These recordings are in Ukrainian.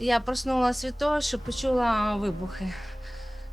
Я проснулася від того, що почула вибухи.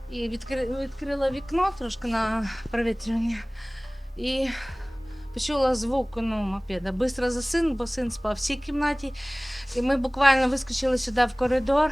І відкри... відкрила вікно трошки на провітрювання. І почула звук ну, мопеда. Бистро за син, бо син спав в цій кімнаті. І ми буквально вискочили сюди в коридор.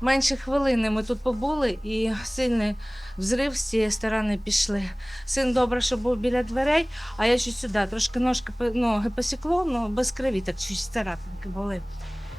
Менше хвилини ми тут побули і сильний взрив з цієї сторони пішли. Син добре, що був біля дверей, а я чуть сюди. Трошки ножки ноги посікло, ну без крові, так чуть царапинки були.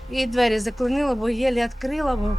І двері заклинила, бо єлі відкрила. Бо...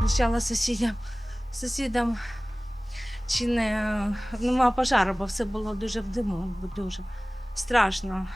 Кричала сусідям, сусідам, чи не нема пожару, бо все було дуже в диму, дуже страшно.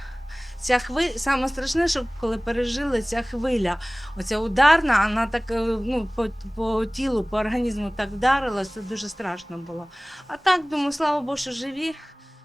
Ця хвиля, саме страшне, що коли пережили ця хвиля, оця ударна, вона так е, ну, по, по тілу, по організму так вдарила, це дуже страшно було. А так, думаю, слава Богу, що живі.